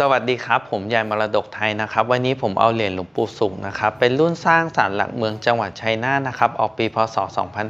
สวัสดีครับ ผมยายมรดกไทยนะครับ วันนี้ผมเอาเหรียญหลวงปู่สุขนะครับ เป็นรุ่นสร้างสารหลักเมืองจังหวัดชัยนาทนะครับ ออกปีพศ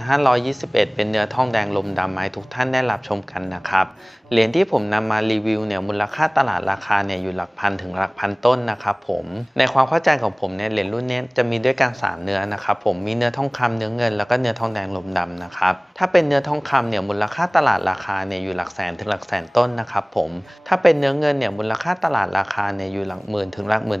2521 เป็นเนื้อทองแดงลมดำไม้ทุกท่านได้รับชมกันนะครับเหรียญที่ผมนำมารีวิวเนี่ยมูลค่าตลาดราคาเนี่ยอยู่หลักพันถึงหลักพันต้นนะครับผมในความเข้าใจของผมเนี่ยเหรียญรุ่นนี้จะมีด้วยกันสามเนื้อนะครับผมมีเนื้อทองคำเนื้อเงินแล้วก็เนื้อทองแดงลมดำนะครับถ้าเป็นเนื้อทองคำเนี่ยมูลค่าตลาดราคาเนี่ยอยู่หลักแสนถึงหลักแสนต้นนะครับผมถ้าเป็นเนื้อเงินเนี่ยมูลค่าตลาดราคาเนี่ยอยู่หลักหมื่นถึงหลักหมื่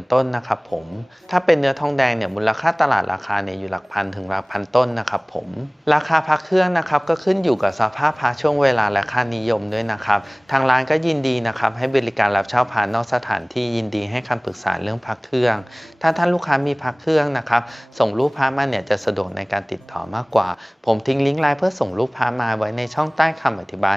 นต้นนะครับผมถ้าเป็นเนื้อทองแดงเนี่ยมูลค่าตลาดราคาเนี่ยอยู่หลักพันถึงหลักพันต้นนะครับผมราคาพักเครื่องนะครับก็ขึ้นอยู่กับสภาพพระช่วงเวลาและค่านิยมด้วยนะครับทางร้านก็ยินดีนะครับ ให้บริการรับเช่าพานนอกสถานที่ยินดีให้คำปรึกษาเรื่องพักเครื่อง ถ้าท่านลูกค้ามีพักเครื่องนะครับ ส่งรูปพระมาเนี่ยจะสะดวกในการติดต่อมากกว่า ผมทิ้งลิงก์ไลน์เพื่อส่งรูปพระมาไว้ในช่องใต้คำอธิบาย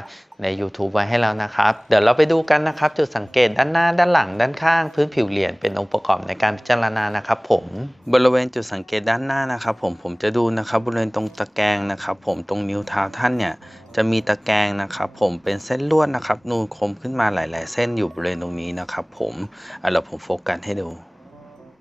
ใน YouTube ไว้ให้แล้วนะครับ เดี๋ยวเราไปดูกันนะครับ จุดสังเกตด้านหน้าด้านหลังด้านข้าง พื้นผิวเหรียญเป็นองค์ประกอบในการพิจารณานะครับผมบริเวณจุดสังเกตด้านหน้านะครับ ผมผมจะดูนะครับบริเวณตรงตะแกรงนะครับ ผมตรงนิ้วเท้าท่านเนี่ยจะมีตะแกรงนะครับผมเป็นเส้นลวดนะครับนูนคมขึ้นมาหลาย ๆ เส้นอยู่บริเวณตรงนี้นะครับผมอะเราผมโฟกัสให้ดู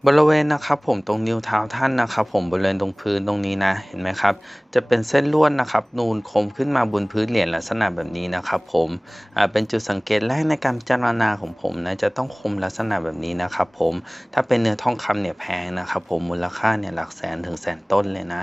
บริเวณนะครับผมตรงนิ้วเท้าท่านนะครับ ผมบริเวณตรงพื้นตรงนี้นะเห็นไหมครับ จะเป็นเส้นลวดนะครับ นูนคมขึ้นมาบนพื้นเหรียญลักษณะแบบนี้นะครับ ผมเป็นจุดสังเกตแรกในการพิจารณาของผมนะจะต้องคมลักษณะแบบนี้นะครับ ผมถ้าเป็นเนื้อทองคำเนี่ยแพงนะครับ ผมมูลค่าเนี่ยหลักแสนถึงแสนต้นเลยนะ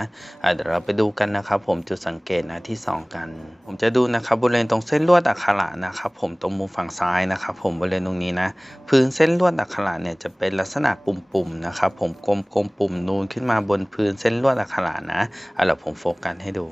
เดี๋ยวเราไปดูกันนะครับ ผมจุดสังเกตนะที่สองกัน ผมจะดูนะครับบริเวณตรงเส้นลวดอักขระนะครับ ผมตรงมุมฝั่งซ้ายนะครับ ผมบริเวณตรงนี้นะ พื้นเส้นลวดอักขระเนี่ยจะเป็นลักษณะปุ่มๆนะครับ ผมกลมๆปุ่มนูนขึ้นมาบนพื้นเส้นลวดอักขระนะเอาล่ะผมโฟกัสให้ดู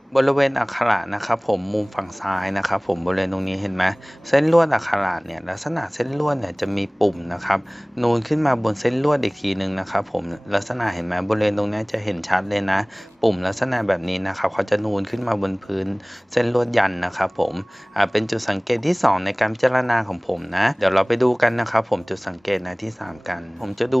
บริเวณอักขระนะครับผมมุมฝั่งซ้ายนะครับผมบริเวณตรงนี้เห็นไหมเส้นลวดอักขระเนี่ยลักษณะเส้นลวดเนี่ยจะมีปุ่มนะครับนูนขึ้นมาบนเส้นลวดอีกทีหนึ่งนะครับผมลักษณะเห็นไหมบริเวณตรงนี้จะเห็นชัดเลยนะ ปุ่มลักษณะแบบนี้นะครับเขาจะนูนขึ้นมาบนพื้นเส้นลวดยันนะครับผมอ่าเป็นจุดสังเกตที่ 2 ในการพิจารณาของผมนะเดี๋ยวเราไปดูกันนะครับผมจุดสังเกตนะที่ 3 กัน ผมจะดู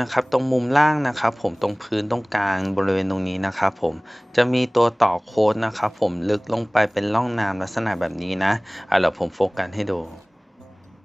นะครับตรงมุมล่างนะครับผมตรงพื้นตรงกลางบริเวณตรงนี้นะครับผมจะมีตัวต่อโค้ดนะครับผมลึกลงไปเป็นร่องน้ำลักษณะแบบนี้นะอ่าเดี๋ยวผมโฟกัสให้ดู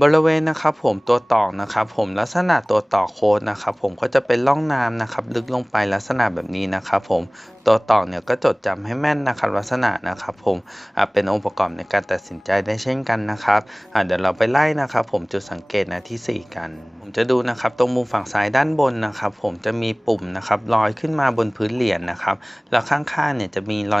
บริเวณนะครับผมตัวตอกนะครับผมลักษณะตัวตอกโค้ดนะครับผมก็จะเป็นร่องน้ำนะครับลึกลงไปลักษณะแบบนี้นะครับผมตัวตอกเนี่ยก็จดจำให้แม่นนะครับลักษณะนะครับผมอ่าเป็นองค์ประกอบในการตัดสินใจได้เช่นกันนะครับเดี๋ยวเราไปไล่นะครับผมจุดสังเกตนะที่ 4 กัน ผมจะดูนะครับตรงมุมฝั่งซ้ายด้านบนนะครับผมจะมีปุ่มนะครับลอยขึ้นมาบนพื้นเหรียญนะครับแล้วข้างๆเนี่ยจะมีรอ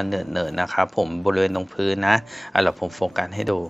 ยเหนอะๆนะครับผมบริเวณตรงพื้นนะอ่าเราผมโฟกัสให้ดู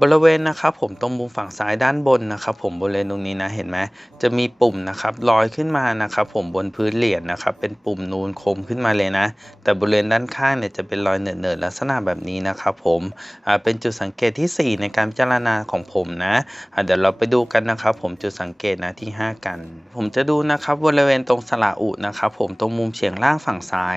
บริเวณนะครับผมตรงมุมฝั่งซ้ายด้านบนนะครับผมบริเวณตรงนี้นะเห็นไหมจะมีปุ่มนะครับลอยขึ้นมานะครับผมบนพื้นเหรียญนะครับเป็นปุ่มนูนคมขึ้นมาเลยนะ แต่บริเวณด้านข้างเนี่ยจะเป็นรอยเนิดๆลักษณะแบบนี้นะครับผมอ่าเป็นจุดสังเกตที่ 4 ในการพิจารณาของผมนะอ่าเดี๋ยวเราไปดูกันนะครับผมจุดสังเกตนะที่ 5 กัน ผมจะดูนะครับบริเวณตรงสระอุนะครับผมตรงมุมเฉียงล่างฝั่งซ้าย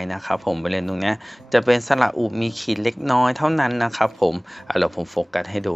นะครับผมบริเวณตรงนี้จะเป็นสระอุมีขีดเล็กน้อยเท่านั้นนะครับผมอ่าเดี๋ยวผมโฟกัสให้ดู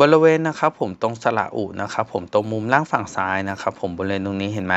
บริเวณนะครับผมตรงสระอุนะครับผมตรงมุมล่างฝั่งซ้ายนะครับผมบริเวณตรงนี้เห็นไหม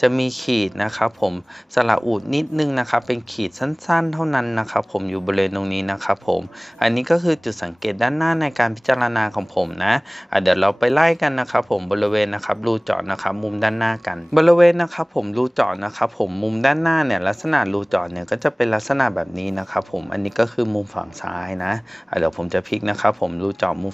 จะมีขีดนะครับผมสระอุนิดนึงนะครับเป็นขีดสั้นๆ เท่านั้นนะครับผมอยู่บริเวณตรงนี้นะครับผมอันนี้ก็คือจุดสังเกตด้านหน้าในการพิจารณาของผมนะะเดี๋ยวเราไปไล่กันนะครับผมบริเวณนะครับรูเจาะนะครับมุมด้านหน้ากัน บริเวณนะครับผมรูเจาะนะครับผมมุมด้านหน้าเนี่ยลักษณะรูเจาะเนี่ยก็จะเป็นลักษณะแบบนี้นะครับผมอันนี้ก็คือมุมฝั่งซ้ายนะะเดี๋ยวผมจะพลิกนะครับผมรูเจาะมุม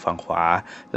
ฝั่งขวา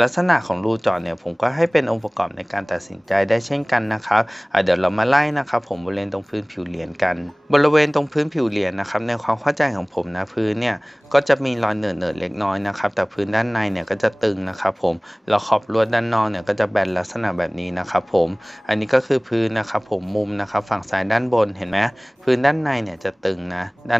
ลักษณะของรูเจาะเนี่ยผมก็ให้เป็นองค์ประกอบในการตัดสินใจได้เช่นกันนะครับเดี๋ยวเรามาไล่นะครับ ผมบริเวณตรงพื้นผิวเหรียญกัน บริเวณตรงพื้นผิวเหรียญนะครับในความเข้าใจของผมนะพื้นเนี่ยก็จะมีรอยเหนอะๆเล็กน้อยนะครับแต่พื้นด้านในเนี่ยก็จะตึงนะครับ ผมแล้วขอบลวดด้านนอกเนี่ยก็จะแบนลักษณะแบบนี้นะครับ ผมอันนี้ก็คือพื้นนะครับ ผมมุมนะครับ ฝั่งซ้ายด้านบนเห็นไหมพื้นด้านในเนี่ยจะตึงนะ ด้า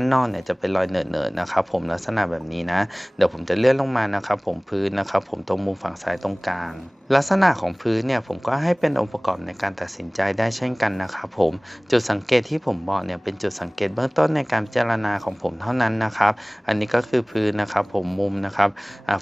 นนอกเนี่ยจะเป็นรอยเหนอะๆนะครับ ผมลักษณะแบบนี้นะ เดี๋ยวผมจะเลื่อนลงมานะครับ ผมพื้นนะครับ ผมตรงมุมฝั่งซ้ายตรงกลาง ลักษณะของพื้นเนี่ยผมก็ให้เป็นองค์ประกอบในการตัดสินใจได้เช่นกันนะครับผม จุดสังเกตที่ผมบอกเนี่ยเป็นจุดสังเกตเบื้องต้นในการพิจารณาของผมเท่านั้นนะครับ อันนี้ก็คือพื้นนะครับผมมุมนะครับ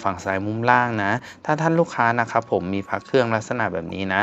ฝั่งซ้ายมุมล่างนะ ถ้าท่านลูกค้านะครับผมมีพักเครื่องลักษณะแบบนี้นะ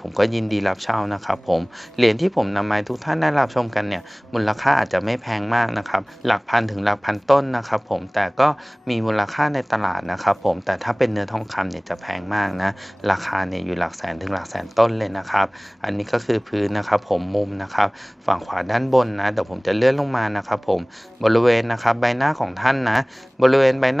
ผมก็ยินดีรับเช่านะครับผม เหรียญที่ผมนำมาให้ทุกท่านได้รับชมกันเนี่ยมูลค่าอาจจะไม่แพงมากนะครับหลักพันถึงหลักพันต้นนะครับผมแต่ก็มีมูลค่าในตลาดนะครับผมแต่ถ้าเป็นเนื้อทองคำเนี่ยจะแพงมากนะ ราคาเนี่ยอยู่หลักแสนถึงหลักแสนต้นเลยนะครับ อันนี้ก็คือพื้นนะครับผมมุมนะครับ ฝั่งขวาด้านบนนะเดี๋ยวผมจะเลื่อนลงมานะครับผมบริเวณนะครับใบหน้าของท่านนะ บริเวณใบห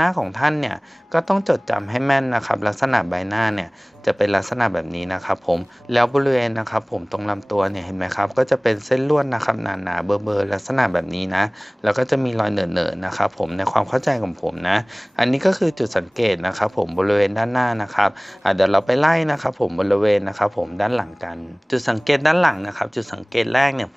น้าของท่านเนี่ยก็ต้องจดจำให้แม่นนะครับ ลักษณะใบหน้าเนี่ยจะเป็นลักษณะแบบนี้นะครับผมแล้วบริเวณนะครับผมตรงลำตัวเนี่ยเห็นไหมครับก็จะเป็นเส้นลวดนะครับหนาๆเบอร์ๆลักษณะแบบนี้นะแล้วก็จะมีรอยเหนอะๆนะครับผมในความเข้าใจของผมนะ อันนี้ก็คือจุดสังเกตนะครับผมบริเวณด้านหน้านะครับเดี๋ยวเราไปไล่นะครับผมบริเวณนะครับผมด้านหลังกัน จุดสังเกตด้านหลังนะครับ จุดสังเกตแรกเนี่ยผ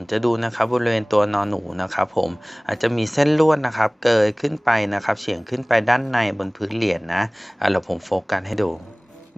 มจะดูนะครับบริเวณตัวนอนหนูนะครับผมอาจจะมีเส้นลวดนะครับ เกยขึ้นไปนะครับ เฉียงขึ้นไปด้านในบนพื้นเหรียญนะเดี๋ยวผมโฟกัสให้ดู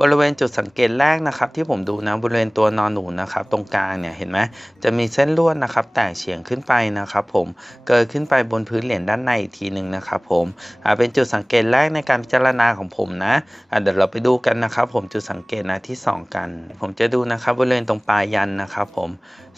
บริเวณจุดสังเกตแรกนะครับ ที่ผมดูนะบริเวณตัวนอนหนูนะครับตรงกลางเนี่ยเห็นไหมจะมีเส้นลวดนะครับ แตกเฉียงขึ้นไปนะครับผมเกิดขึ้นไปบนพื้นเหรียญด้านในอีกทีหนึ่งนะครับผมอ่าเป็นจุดสังเกตแรกในการพิจารณาของผมนะอ่าเดี๋ยวเราไปดูกันนะครับ ผมจุดสังเกตนะที่สองกัน ผมจะดูนะครับบริเวณตรงปลายยันนะครับผม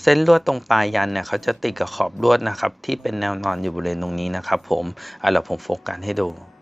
เส้นลวดตรงปลายยันเนี่ยเขาจะติดกับขอบลวดนะครับที่เป็นแนวนอนอยู่บริเวณตรงนี้นะครับผมอ่าเดี๋ยวผมโฟกัสให้ดู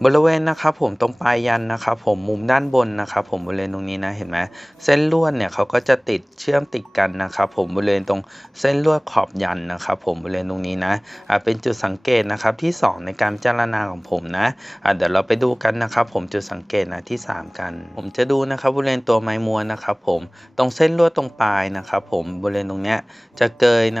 บริเวณนะครับผมตรงปลายยันนะครับผมมุมด้านบนนะครับผมบริเวณตรงนี้นะเห็นไหมเส้นลวดเนี่ยเขาก็จะติดเชื่อมติดกันนะครับผมบริเวณตรงเส้นลวดขอบยันนะครับผมบริเวณตรงนี้นะอ่าเป็นจุดสังเกตนะครับที่ 2 ในการพิจารณาของผมนะอ่าเดี๋ยวเราไปดูกันนะครับผมจุดสังเกตนะที่ 3 กัน ผมจะดูนะครับบริเวณตัวไม้ม้วนนะครับผมตรงเส้นลวดตรงปลายนะครับผมบริเวณตรงเนี้ยจะเกยน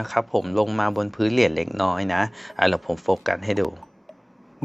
ะครับผมลงมาบนพื้นเหรียญเล็กน้อยนะอ่าเดี๋ยวผมโฟกัสให้ดู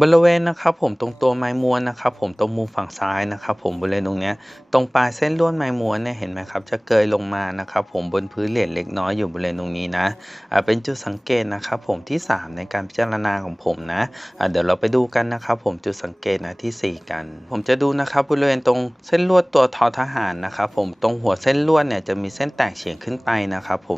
บริเวณนะครับผมตรงตัวไม้ม้วนนะครับผมตรงมุมฝั่งซ้ายนะครับผมบริเวณตรงเนี้ยตรงปลายเส้นลวดไม้ม้วนเนี่ยเห็นไหมครับจะเกยลงมานะครับผมบนพื้นเหรียญเล็กน้อยอยู่บริเวณตรงนี้นะอ่าเป็นจุดสังเกตนะครับผมที่ 3 ในการพิจารณาของผมนะอ่าเดี๋ยวเราไปดูกันนะครับผมจุดสังเกตนะที่ 4 กัน ผมจะดูนะครับบริเวณตรงเส้นลวดตัวทอทหารนะครับผมตรงหัวเส้นลวดเนี่ยจะมีเส้นแตกเฉียงขึ้นไปนะครับผม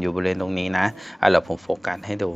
อยู่บริเวณตรงนี้นะอ่าเดี๋ยวผมโฟกัสให้ดู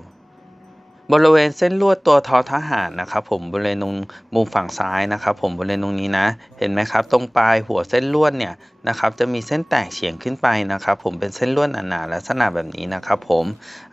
บริเวณเส้นลวดตัวทอทหารนะครับผมบริเวณตรงมุมฝั่งซ้ายนะครับผมบริเวณตรงนี้นะเห็นไหมครับ ตรงปลายหัวเส้นลวดเนี่ยนะครับจะมีเส้นแตกเฉียงขึ้นไปนะครับผมเป็นเส้นลวดหนาๆลักษณะแบบนี้นะครับผม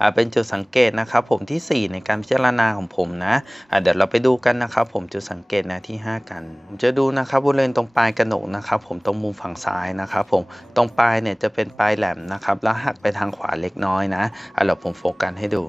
อ่าเป็นจุดสังเกตนะครับผมที่ 4 ในการพิจารณาของผมนะอ่าเดี๋ยวเราไปดูกันนะครับผมจุดสังเกตนะที่ 5 กันผมจะดูนะครับบริเวณตรงปลายกระหนกนะครับผมตรงมุมฝั่งซ้ายนะครับผมตรงปลายเนี่ยจะเป็นปลายแหลมนะครับแล้วหักไปทางขวาเล็กน้อยนะอ่าเดี๋ยวผมโฟกัสให้ดู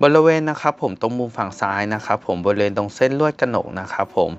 บริเวณนะครับผมตรงมุมฝั่งซ้ายนะครับผมบริเวณตรงเส้นลวดกระหนกนะครับผม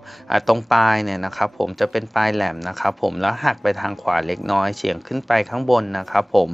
ตรงปลายเนี่ยนะครับผมจะเป็นปลายแหลมนะครับผมแล้วหักไปทางขวาเล็กน้อยเฉียงขึ้นไปข้างบนนะครับผม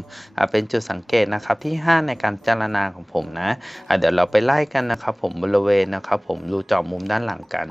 เป็นจุดสังเกตนะครับที่ 5 ในการจารณาของผมนะเดี๋ยวเราไปไล่กันนะครับผมบริเวณนะครับผมรูเจาะมุมด้านหลังกัน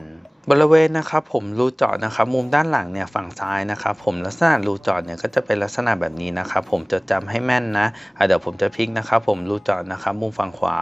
บริเวณนะครับผมรูเจาะนะครับมุมด้านหลังเนี่ยฝั่งซ้ายนะครับผมลักษณะรูเจาะเนี่ยก็จะเป็นลักษณะแบบนี้นะครับผมจดจำให้แม่นนะะเดี๋ยวผมจะพลิกนะครับผมรูเจาะนะครับมุมฝั่งขวา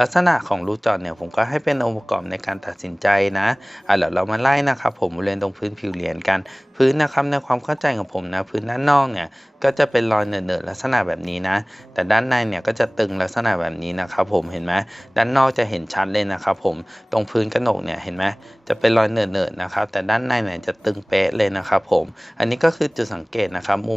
ลักษณะของรูเจาะเนี่ยผมก็ให้เป็นองค์ประกอบในการตัดสินใจนะะเดี๋ยวเรามาไล่นะครับผมบริเวณตรงพื้นผิวเหรียญกัน พื้นนะครับในความเข้าใจของผมนะพื้นด้านนอกเนี่ยก็จะเป็นรอยเนอะๆลักษณะแบบนี้นะ แต่ด้านในเนี่ยก็จะตึงลักษณะแบบนี้นะครับผมเห็นไหมด้านนอกจะเห็นชัดเลยนะครับผมตรงพื้นกระหนกเนี่ยเห็นไหมจะเป็นรอยเนอะๆนะครับแต่ด้านในเนี่ยจะตึงเป๊ะเลยนะครับผม อันนี้ก็คือจุดสังเกตนะครับมุ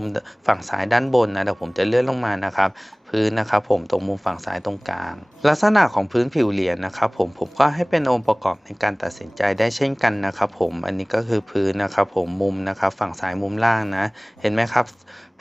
มฝั่งซ้ายด้านบนนะเดี๋ยวผมจะเลื่อนลงมานะครับ พื้นนะครับผมตรงมุมฝั่งซ้ายตรงกลาง ลักษณะของพื้นผิวเหรียญนะครับผมผมก็ให้เป็นองค์ประกอบในการตัดสินใจได้เช่นกันนะครับผมอันนี้ก็คือพื้นนะครับผมมุมนะครับฝั่งซ้ายมุมล่างนะ เห็นไหมครับ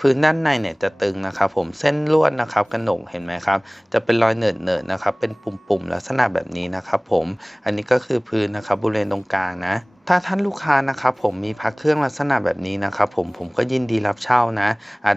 พื้นด้านในเนี่ยจะตึงนะครับผมเส้นลวดนะครับกระหนกเห็นไหมครับ จะเป็นรอยเหนิดเนิดนะครับเป็นปุ่มๆลักษณะแบบนี้นะครับผมอันนี้ก็คือพื้นนะครับบริเวณตรงกลางนะ ถ้าท่านลูกค้านะครับผมมีพักเครื่องลักษณะแบบนี้นะครับผมผมก็ยินดีรับเช่านะ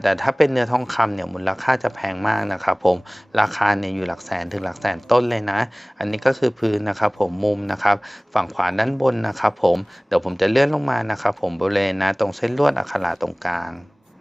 แต่ถ้าเป็นเนื้อทองคำเนี่ยมูลค่าจะแพงมากนะครับผมราคาเนี่ยอยู่หลักแสนถึงหลักแสนต้นเลยนะ อันนี้ก็คือพื้นนะครับผมมุมนะครับฝั่งขวาด้านบนนะครับผมเดี๋ยวผมจะเลื่อนลงมานะครับผมบริเวณนะตรงเส้นลวดอักขระตรงกลาง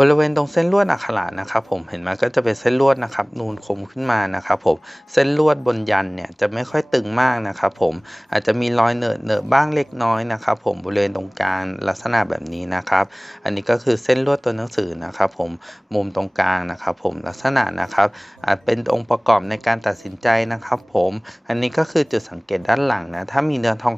บริเวณตรงเส้นลวดอักขระนะครับผมเห็นไหมก็จะเป็นเส้นลวดนะครับนูนคมขึ้นมานะครับผมเส้นลวดบนยันเนี่ยจะไม่ค่อยตึงมากนะครับผมอาจจะมีรอยเนอะเนอะบ้างเล็กน้อยนะครับผมบริเวณตรงกลางลักษณะแบบนี้นะครับอันนี้ก็คือเส้นลวดตัวหนังสือนะครับผมมุมตรงกลางนะครับผมลักษณะนะครับอาจเป็นองค์ประกอบในการตัดสินใจนะครับผมอันนี้ก็คือจุดสังเกตด้านหลังนะถ้ามีเนื้อทอง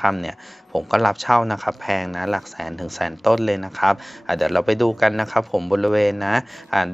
คำเนี่ยผมก็รับเช่านะครับแพงนะหลักแสนถึงแสนต้นเลยนะครับเดี๋ยวเราไปดูกันนะครับผมบริเวณนะ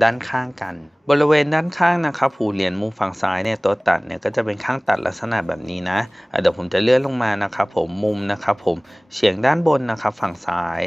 ด้านข้างกันบริเวณด้านข้างนะครับหูเหรียญมุมฝั่งซ้ายเนี่ยตัวตัดเนี่ยก็จะเป็นข้างตัดลักษณะแบบนี้นะะเดี๋ยวผมจะเลื่อนลงมานะครับผมมุมนะครับผมเฉียงด้านบนนะครับฝั่งซ้าย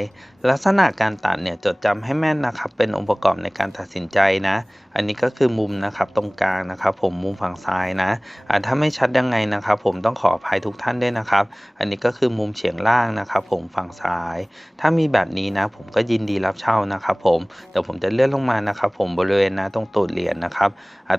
ลักษณะการตัดเนี่ยจดจำให้แม่นนะครับเป็นองค์ประกอบในการตัดสินใจนะ อันนี้ก็คือมุมนะครับตรงกลางนะครับผมมุมฝั่งซ้ายนะะถ้าไม่ชัดยังไงนะครับผมต้องขออภัยทุกท่านด้วยนะครับ อันนี้ก็คือมุมเฉียงล่างนะครับผมฝั่งซ้าย ถ้ามีแบบนี้นะผมก็ยินดีรับเช่านะครับผมเดี๋ยวผมจะเลื่อนลงมานะครับผมบริเวณนะตรงตูดเหรียญนะครับ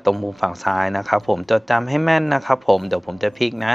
ตรงมุมฝั่งซ้ายนะครับผมจดจำให้แม่นนะครับ ผมเดี๋ยวผมจะพลิกนะ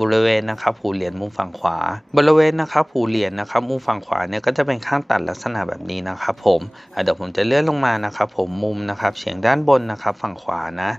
บริเวณนะครับหูเหรียญมุมฝั่งขวา บริเวณนะครับหูเหรียญนะครับมุมฝั่งขวาเนี่ยก็จะเป็นข้างตัดลักษณะแบบนี้นะครับ ผมเดี๋ยวผมจะเลื่อนลงมานะครับ ผมมุมนะครับเฉียงด้านบนนะครับฝั่งขวานะ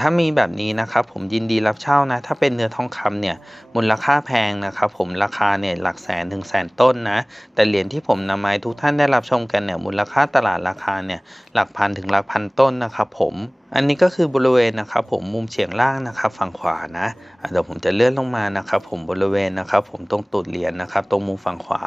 ถ้ามีแบบนี้นะครับ ผมยินดีรับเช่านะ ถ้าเป็นเนื้อทองคำเนี่ยมูลค่าแพงนะครับ ผมราคาเนี่ยหลักแสนถึงแสนต้นนะ แต่เหรียญที่ผมนำมาให้ทุกท่านได้รับชมกันเนี่ยมูลค่าตลาดราคาเนี่ยหลักพันถึงหลักพันต้นนะครับผมอันนี้ก็คือบริเวณนะครับผมมุมเฉียงล่างนะครับฝั่งขวานะเดี๋ยวผมจะเลื่อนลงมานะครับผมบริเวณนะครับผมตรงตูดเหรียญนะครับ ตรงมุมฝั่งขวา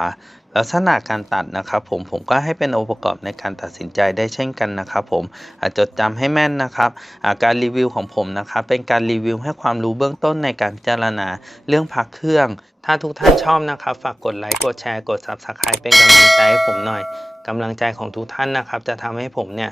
ลักษณะการตัดนะครับผมผมก็ให้เป็นองค์ประกอบในการตัดสินใจได้เช่นกันนะครับผมอาจจดจำให้แม่นนะครับาการรีวิวของผมนะครับเป็นการรีวิวให้ความรู้เบื้องต้นในการพิจารณาเรื่องพักเครื่อง ถ้าทุกท่านชอบนะครับฝากกดไลค์กดแชร์กด Subscribe เป็นกำลังใจให้ผมหน่อยกำลังใจของทุกท่านนะครับ จะทำให้ผมเนี่ย